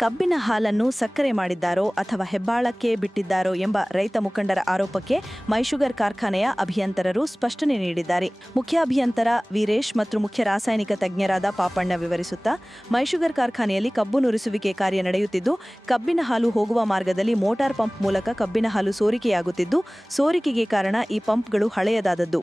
ಕಬ್ಬಿನ ಹಾಲನ್ನು ಸಕ್ಕರೆ ಮಾಡಿದ್ದಾರೋ ಅಥವಾ ಹೆಬ್ಬಾಳಕ್ಕೆ ಬಿಟ್ಟಿದ್ದಾರೋ ಎಂಬ ರೈತ ಮುಖಂಡರ ಆರೋಪಕ್ಕೆ ಮೈಶುಗರ್ ಕಾರ್ಖಾನೆಯ ಅಭಿಯಂತರರು ಸ್ಪಷ್ಟನೆ ನೀಡಿದ್ದಾರೆ. ಮುಖ್ಯ ಅಭಿಯಂತರ ವೀರೇಶ್ ಮತ್ತು ಮುಖ್ಯ ರಾಸಾಯನಿಕ ತಜ್ಞರಾದ ಪಾಪಣ್ಣ ವಿವರಿಸುತ್ತಾ, ಮೈಶುಗರ್ ಕಾರ್ಖಾನೆಯಲ್ಲಿ ಕಬ್ಬು ನುರಿಸುವಿಕೆ ಕಾರ್ಯ ನಡೆಯುತ್ತಿದ್ದು, ಕಬ್ಬಿನ ಹಾಲು ಹೋಗುವ ಮಾರ್ಗದಲ್ಲಿ ಮೋಟಾರ್ ಪಂಪ್ ಮೂಲಕ ಕಬ್ಬಿನ ಹಾಲು ಸೋರಿಕೆಯಾಗುತ್ತಿದ್ದು, ಸೋರಿಕೆಗೆ ಕಾರಣ ಈ ಪಂಪ್ಗಳು ಹಳೆಯದಾದದ್ದು.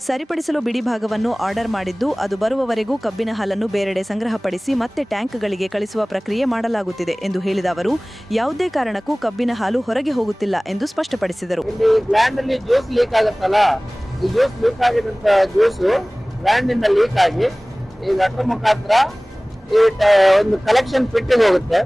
ಸರಿಪಡಿಸಲು ಬಿಡಿ ಭಾಗವನ್ನು ಆರ್ಡರ್ ಮಾಡಿದ್ದು, ಅದು ಬರುವವರೆಗೂ ಕಬ್ಬಿನ ಹಾಲನ್ನು ಬೇರೆಡೆ ಸಂಗ್ರಹಪಡಿಸಿ ಮತ್ತೆ ಟ್ಯಾಂಕ್ಗಳಿಗೆ ಕಳಿಸುವ ಪ್ರಕ್ರಿಯೆ ಮಾಡಲಾಗುತ್ತಿದೆ ಎಂದು ಹೇಳಿದ ಅವರು, ಯಾವುದೇ ಕಾರಣಕ್ಕೂ ಕಬ್ಬಿನ ಹಾಲು ಹೊರಗೆ ಹೋಗುತ್ತಿಲ್ಲ ಎಂದು ಸ್ಪಷ್ಟಪಡಿಸಿದರು. ಈ ಒಂದು ಕಲೆಕ್ಷನ್ ಹೋಗುತ್ತೆ.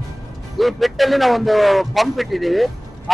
ಈ ನಾವು ಒಂದು ಪಂಪ್ ಇಟ್ಟಿದೀವಿ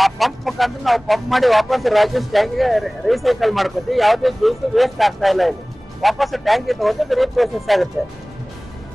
ಆ ಪಂಪ್ ಮುಖಾಂತರ ನಾವು ಪಂಪ್ ಮಾಡಿ ವಾಪಸ್ ರಾಜೇಶ್ ಟ್ಯಾಂಕ್ಗೆ ರೀಸೈಕಲ್ ಮಾಡ್ಕೊತಿ ಯಾವುದೇ ಜ್ಯೂಸ್ ವೇಸ್ಟ್ ಆಗ್ತಾ ಇಲ್ಲ ಇಲ್ಲಿ. ವಾಪಸ್ ಟ್ಯಾಂಕ್ ತಗೊಂಡು ರೀಪ್ರೋಸೆಸ್ ಆಗುತ್ತೆ.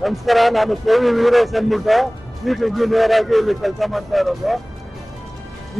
ನಮಸ್ಕಾರ, ನಾನು ಕೆ ವಿ ವೀರೇಶ್ ಅಂದ್ಬಿಟ್ಟು ಚೀಫ್ ಇಂಜಿನಿಯರ್ ಆಗಿ ಇಲ್ಲಿ ಕೆಲಸ ಮಾಡ್ತಾ ಇರೋದು.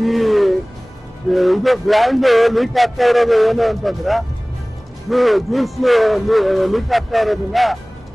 ಈ ಇದು ಗ್ರ್ಯಾಂಡ್ ಲೀಕ್ ಆಗ್ತಾ ಇರೋದು ಏನು ಅಂತಂದ್ರೆ ಜ್ಯೂಸ್ ಲೀಕ್ ಆಗ್ತಾ ಇರೋದನ್ನ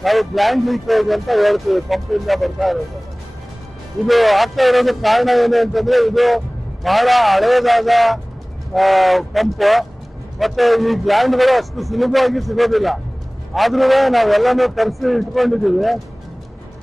ನಾವು ಗ್ರ್ಯಾಂಡ್ ಲೀಕೇಜ್ ಅಂತ ಹೇಳ್ತೀವಿ ಪಂಪಿಂದ ಬರ್ತಾ ಇರೋದು. ಇದು ಆಗ್ತಾ ಇರೋದು ಕಾರಣ ಏನು ಅಂತಂದ್ರೆ, ಇದು ಬಹಳ ಹಳೆಯದಾದ ಪಂಪ್ ಮತ್ತೆ ಈ ಗ್ಲ್ಯಾಂಡ್ಗಳು ಅಷ್ಟು ಸುಲಭವಾಗಿ ಸಿಗೋದಿಲ್ಲ. ಆದ್ರೂ ನಾವೆಲ್ಲನೂ ತರಿಸಿ ಇಟ್ಕೊಂಡಿದ್ದೀವಿ.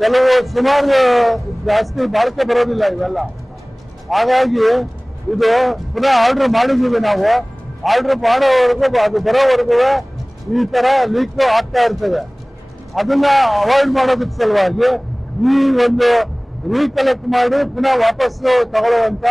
ಕೆಲವು ಸುಮಾರು ಜಾಸ್ತಿ ಬಾಳಿಕೆ ಬರೋದಿಲ್ಲ ಇವೆಲ್ಲ. ಹಾಗಾಗಿ ಇದು ಪುನಃ ಆರ್ಡರ್ ಮಾಡಿದೀವಿ ನಾವು. ಆರ್ಡರ್ ಮಾಡೋವರೆಗೂ ಅದು ಬರೋವರೆಗೂ ಈ ತರ ಲೀಕ್ ಆಗ್ತಾ ಇರ್ತದೆ. ಅದನ್ನ ಅವಾಯ್ಡ್ ಮಾಡೋದಕ್ಕೆ ಸಲುವಾಗಿ ಈ ಒಂದು ರೀಕಲೆಕ್ಟ್ ಮಾಡಿ ಪುನಃ ವಾಪಸ್ಸು ತಗೊಳ್ಳುವಂತ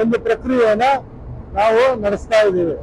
ಒಂದು ಪ್ರಕ್ರಿಯೆಯನ್ನ ನಾವು ನಡೆಸ್ತಾ ಇದ್ದೀವಿ.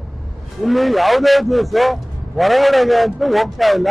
ಇಲ್ಲಿ ಯಾವುದೇ ಜ್ಯೂಸು ಹೊರಗಡೆಗೆ ಅಂತೂ ಹೋಗ್ತಾ ಇಲ್ಲ.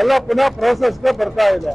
ಎಲ್ಲ ಪುನಃ ಪ್ರೋಸೆಸ್ಗೆ ಬರ್ತಾ ಇದೆ.